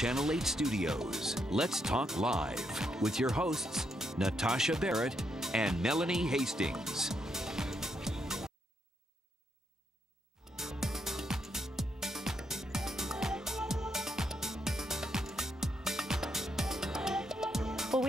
Channel 8 studios. Let's Talk Live with your hosts, Natasha Barrett and Melanie Hastings.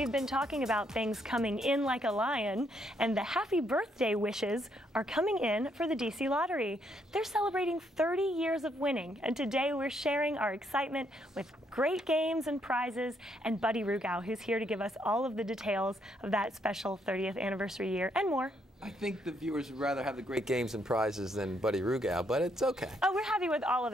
We've been talking about things coming in like a lion, and the happy birthday wishes are coming in for the DC Lottery. They're celebrating 30 years of winning, and today we're sharing our excitement with great games and prizes, and Buddy Roogow, who's here to give us all of the details of that special 30th anniversary year and more. I think the viewers would rather have the great games and prizes than Buddy Roogow, but it's okay. Oh, we're happy with all of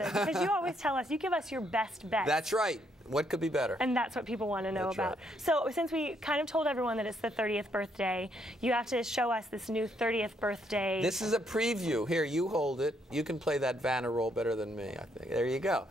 it because you always tell us you give us your best bet. That's right. What could be better? And that's what people want to know That's about. right. So, since we kind of told everyone that it's the 30th birthday, you have to show us this new 30th birthday. This is a preview. Here, you hold it. You can play that Vanna role better than me, I think. There you go.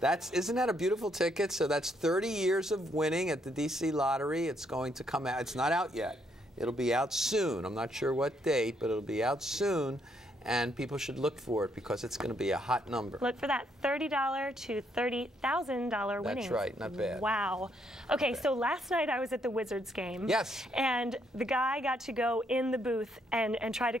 That's isn't that a beautiful ticket? So that's 30 years of winning at the DC Lottery. It's going to come out. It's not out yet. It'll be out soon. I'm not sure what date, but it'll be out soon. And people should look for it because it's going to be a hot number. Look for that $30 to $30,000 winnings. right, not bad. Wow. Okay, so last night I was at the Wizards game. Yes. And the guy got to go in the booth and, and try to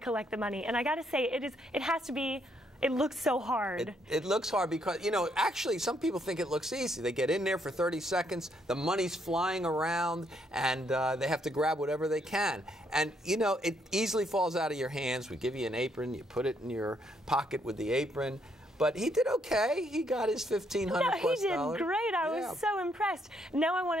collect the money. And I got to say, it is it has to be, it looks so hard. It, it looks hard because, you know, actually, some people think it looks easy. They get in there for 30 seconds, the money's flying around, and uh, they have to grab whatever they can. And, you know, it easily falls out of your hands. We give you an apron, you put it in your pocket with the apron. But he did okay. He got his 1500 No, he did dollars. great. I Yeah. was so impressed. Now I want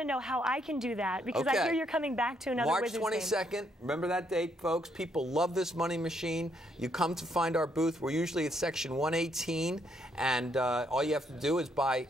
to know how I can do that because I hear you're coming back to another March 22nd. Remember that date, folks. People love this money machine. You come to find our booth. We're usually at section 118, and uh, all you have to do is buy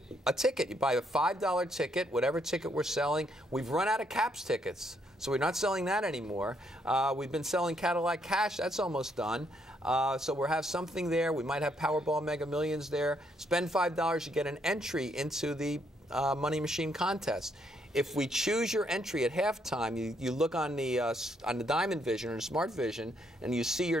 a ticket. You buy a $5 ticket, whatever ticket we're selling. We've run out of caps tickets. So we're not selling that anymore. Uh, we've been selling Cadillac Cash. That's almost done. Uh, so we'll have something there. We might have Powerball Mega Millions there. Spend $5, you get an entry into the uh, Money Machine contest. If we choose your entry at halftime, you, you look on the uh, on the Diamond Vision or the Smart Vision, and you see your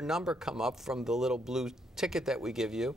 number come up from the little blue ticket that we give you.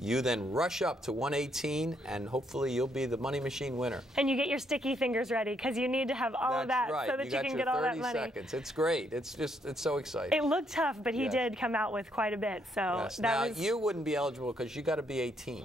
You then rush up to 118, and hopefully you'll be the Money Machine winner. And you get your sticky fingers ready because you need to have all That's of that right. so that you, got can get all that money. seconds. It's great. It's just it's so exciting. It looked tough, but he Yes. did come out with quite a bit. So yes. that Now was you wouldn't be eligible because you got to be 18.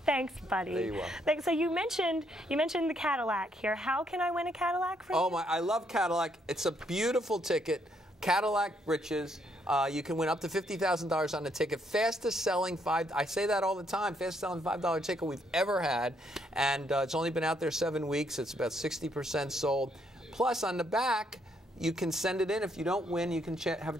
thanks, buddy. There you are. Thanks. So you mentioned you mentioned the Cadillac here. How can I win a Cadillac from Oh you? my! I love Cadillac. It's a beautiful ticket. Cadillac Riches. Uh, you can win up to fifty thousand dollars on the ticket. Fastest selling five. I say that all the time. Fastest selling five dollar ticket we've ever had, and uh, it's only been out there seven weeks. It's about sixty percent sold. Plus, on the back, you can send it in. If you don't win, you can ch- have a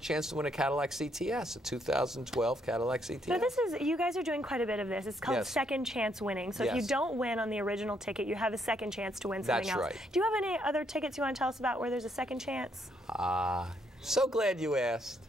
chance to win a Cadillac CTS, a 2012 Cadillac CTS. So this is you guys are doing quite a bit of this. It's called Yes. second chance winning. So if you don't win on the original ticket, you have a second chance to win something That's else. right. Do you have any other tickets you want to tell us about where there's a second chance? Ah, so glad you asked.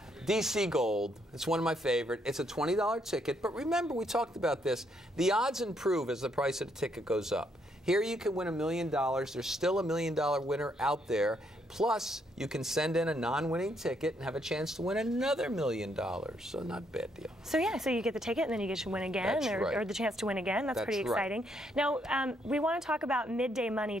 DC Gold, it's one of my favorite. It's a $20 ticket, but remember we talked about this. The odds improve as the price of the ticket goes up. Here you can win a million dollars. There's still a million dollar winner out there. Plus, you can send in a non-winning ticket and have a chance to win another million dollars. So not a bad deal. So yeah, so you get the ticket and then you get to win again, or, right. or the chance to win again. That's, That's pretty right. exciting. Now um, we want to talk about midday money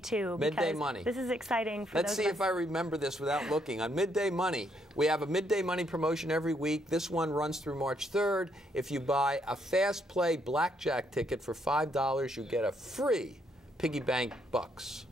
too. Midday money. This is exciting for Let's see if I remember this without looking. On Midday Money, we have a Midday Money promotion every week. This one runs through March 3rd. If you buy a Fast Play Blackjack ticket for $5, you get a free Piggy Bank Bucks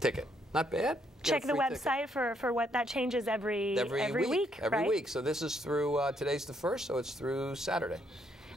ticket. Not bad. Check the ticket. website for, for what that changes every Every, week. Every right? week. So this is through, uh, today's the first, so it's through Saturday.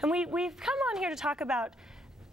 And we, we've come on here to talk about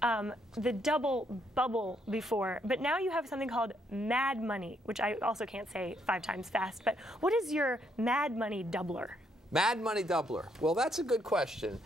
um, the double bubble before, but now you have something called Mad Money, which I also can't say five times fast. But what is your Mad Money doubler? Mad Money Doubler. Well, that's a good question.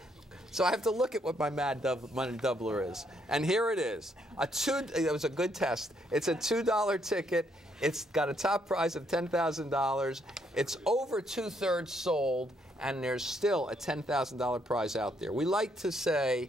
So I have to look at what my Mad Dub- Money Doubler is. And here it is. A two, it was a good test. It's a $2 ticket. It's got a top prize of $10,000. It's over two thirds sold, and there's still a $10,000 prize out there. We like to say,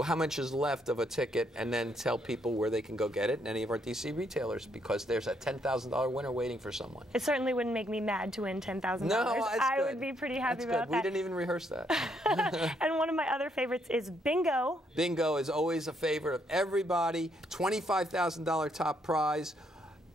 how much is left of a ticket and then tell people where they can go get it in any of our DC retailers because there's a $10,000 winner waiting for someone. It certainly wouldn't make me mad to win $10,000. No, I good. would be pretty happy that's about good. that. We didn't even rehearse that. and one of my other favorites is bingo. Bingo is always a favorite of everybody. $25,000 top prize,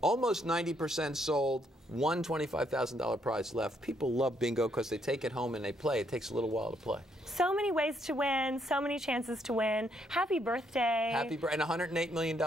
almost 90% sold. One $25,000 prize left. People love bingo because they take it home and they play. It takes a little while to play. So many ways to win, so many chances to win. Happy birthday. Happy birthday. And $108 million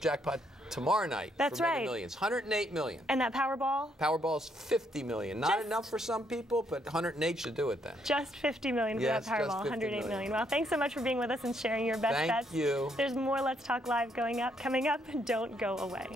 jackpot tomorrow night. That's for Mega right. Millions. 108 million. And that Powerball? Powerball is 50 million. Not Just- enough for some people, but 108 should do it then. Just 50 million for Yes, that Powerball, 50 108 million. million. Well, thanks so much for being with us and sharing your best Thank bets. you. There's more Let's Talk Live going up, coming up. Don't go away.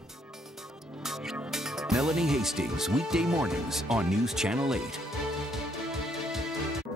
Melanie Hastings, weekday mornings on News Channel 8.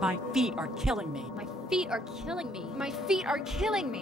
My feet are killing me. My feet are killing me. My feet are killing me.